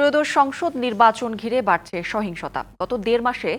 ত্রয়োদশ সংসদ নির্বাচন ঘিরে বাড়ছে সহিংসতা। গত দেড় মাসে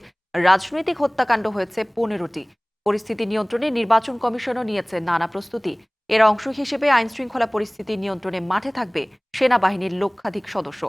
রাজনৈতিক হত্যাকাণ্ড হয়েছে পনেরোটি। পরিস্থিতি নিয়ন্ত্রণে নির্বাচন কমিশনও নিয়েছে নানা প্রস্তুতি। এর অংশ হিসেবে আইন শৃঙ্খলা পরিস্থিতি নিয়ন্ত্রণে মাঠে থাকবে সেনাবাহিনীর লক্ষাধিক সদস্য।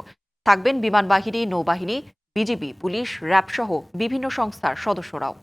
থাকবেন বিমান বাহিনী নৌবাহিনী, বিজিবি, পুলিশ, র্যাব সহ বিভিন্ন সংস্থার সদস্যরাও।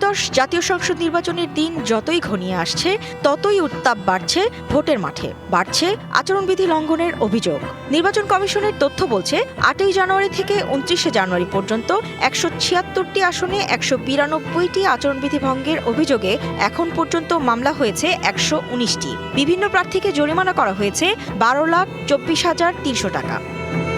ত্রয়োদশ জাতীয় সংসদ নির্বাচনের দিন যতই ঘনিয়ে আসছে, ততই উত্তাপ বাড়ছে ভোটের মাঠে। বাড়ছে আচরণবিধি লঙ্ঘনের অভিযোগ। নির্বাচন কমিশনের তথ্য বলছে, আটই জানুয়ারি থেকে উনত্রিশে জানুয়ারি পর্যন্ত একশো ছিয়াত্তরটি আসনে একশো বিরানব্বইটি আচরণবিধি ভঙ্গের অভিযোগে এখন পর্যন্ত মামলা হয়েছে একশো উনিশটি। বিভিন্ন প্রার্থীকে জরিমানা করা হয়েছে বারো লাখ চব্বিশ হাজার তিনশো টাকা।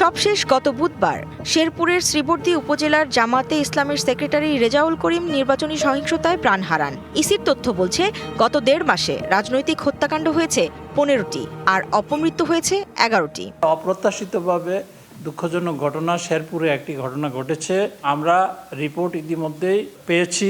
সবশেষ গত বুধবার শেরপুরের শ্রীবর্দী উপজেলার জামাতে ইসলামের সেক্রেটারি রেজাউল করিম নির্বাচনী সহিংসতায় প্রাণ হারান। ইসির তথ্য বলছে, গত দেড় মাসে রাজনৈতিক হত্যাকাণ্ড হয়েছে পনেরোটি আর অপমৃত্যু হয়েছে এগারোটি। অপ্রত্যাশিতভাবে দুঃখজনক ঘটনা শেরপুরে একটি ঘটনা ঘটেছে। আমরা রিপোর্ট ইতিমধ্যেই পেয়েছি।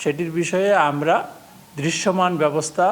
সেটির বিষয়ে আমরা দৃশ্যমান ব্যবস্থা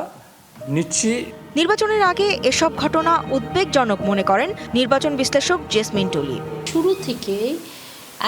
নিচ্ছি। নির্বাচনের আগে এসব ঘটনা উদ্বেগজনক মনে করেন নির্বাচন বিশ্লেষক জেসমিন টুলি। শুরু থেকে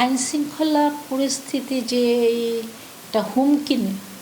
আইন শৃঙ্খলা পরিস্থিতি যে একটা হুমকি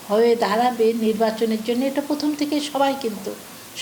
হয়ে দাঁড়াবে নির্বাচনের জন্য এটা প্রথম থেকে সবাই কিন্তু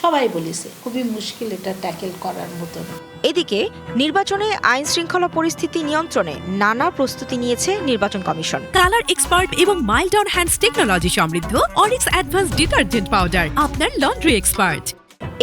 সবাই বলেছে খুবই মুশকিল এটা ট্যাকেল করার মতো এদিকে নির্বাচনে আইন শৃঙ্খলা পরিস্থিতি নিয়ন্ত্রণে নানা প্রস্তুতি নিয়েছে নির্বাচন কমিশন। কালার এক্সপার্ট এবং মাইল্ড অন হ্যান্ডস টেকনোলজি সমৃদ্ধ অরিক্স অ্যাডভান্স ডিটারজেন্ট পাউডার আপনার লন্ড্রি এক্সপার্ট।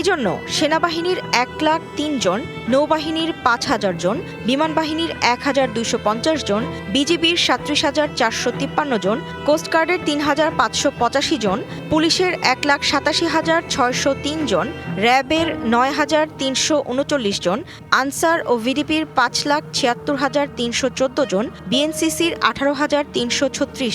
এজন্য সেনাবাহিনীর এক লাখ তিন জন নৌবাহিনীর পাঁচ হাজার জন বিমান বাহিনীর এক হাজার দুইশো পঞ্চাশ জন, বিজিবির সাত্রিশ হাজার চারশো তিপ্পান্ন জন কোস্টগার্ডের তিন হাজার পাঁচশো পঁচাশি জন, পুলিশের এক লাখ সাতাশি হাজার ছয়শো তিন জন, র্যাবের নয় হাজার তিনশো উনচল্লিশ জন, আনসার ও ভিডিপির পাঁচ লাখ ছিয়াত্তর হাজার তিনশো চোদ্দ জন, বিএনসিসির আঠারো হাজার তিনশো ছত্রিশ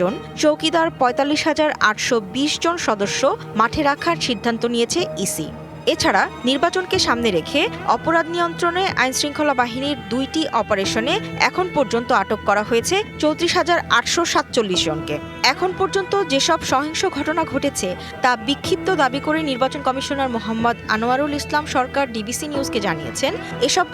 জন, চৌকিদার পঁয়তাল্লিশ হাজার আটশো বিশ জন সদস্য মাঠে রাখার সিদ্ধান্ত নিয়েছে ইসি। এছাড়া নির্বাচনকে সামনে রেখে অপরাধ নিয়ন্ত্রণে আইনশৃঙ্খলা বাহিনীর দুইটি অপারেশনে এখন পর্যন্ত আটক করা হয়েছে চৌত্রিশ হাজার আটশো সাতচল্লিশ জনকে। এখন পর্যন্ত যেসব সহিংস ঘটনা ঘটেছে, তা বিক্ষিপ্ত দাবি করে নির্বাচন কমিশনার মোহাম্মদ আনোয়ারুল ইসলাম সরকার ডিবিসি নিউজকে জানিয়েছেন, এসব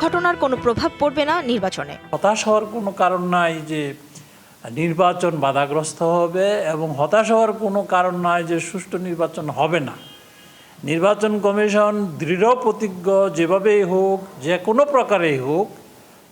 ঘটনার কোনো প্রভাব পড়বে না নির্বাচনে। হতাশ হওয়ার কোনো কারণ নাই যে নির্বাচন বাধাগ্রস্ত হবে এবং হতাশ হওয়ার কোনো কারণ নাই যে সুষ্ঠু নির্বাচন হবে না। নির্বাচন কমিশন দৃঢ় প্রতিজ্ঞ যেভাবেই হোক যে কোনো প্রকারেই হোক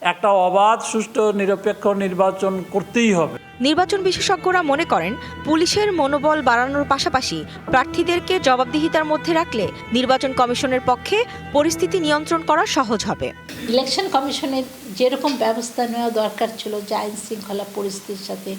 একটা অবাধ সুষ্ঠু নিরপেক্ষ নির্বাচন করতেই হবে। নির্বাচন বিশেষজ্ঞরা মনে করেন পুলিশের মনোবল বাড়ানোর পাশাপাশি প্রার্থীদেরকে জবাবদিহিতার মধ্যে রাখলে নির্বাচন কমিশনের পক্ষে পরিস্থিতি নিয়ন্ত্রণ করা সহজ হবে। ইলেকশন কমিশনের যেরকম ব্যবস্থা নেওয়া দরকার ছিল যে আইন শৃঙ্খলা পরিস্থিতির সাথে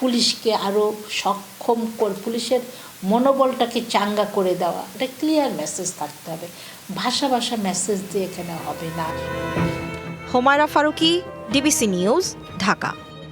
পুলিশকে আরও সক্ষম কর, পুলিশের মনোবলটাকে চাঙ্গা করে দেওয়া। এটা ক্লিয়ার মেসেজ থাকতে হবে। ভাষা ভাষা মেসেজ দিয়ে এখানে হবে না। Homaira Faruki DBC news Dhaka.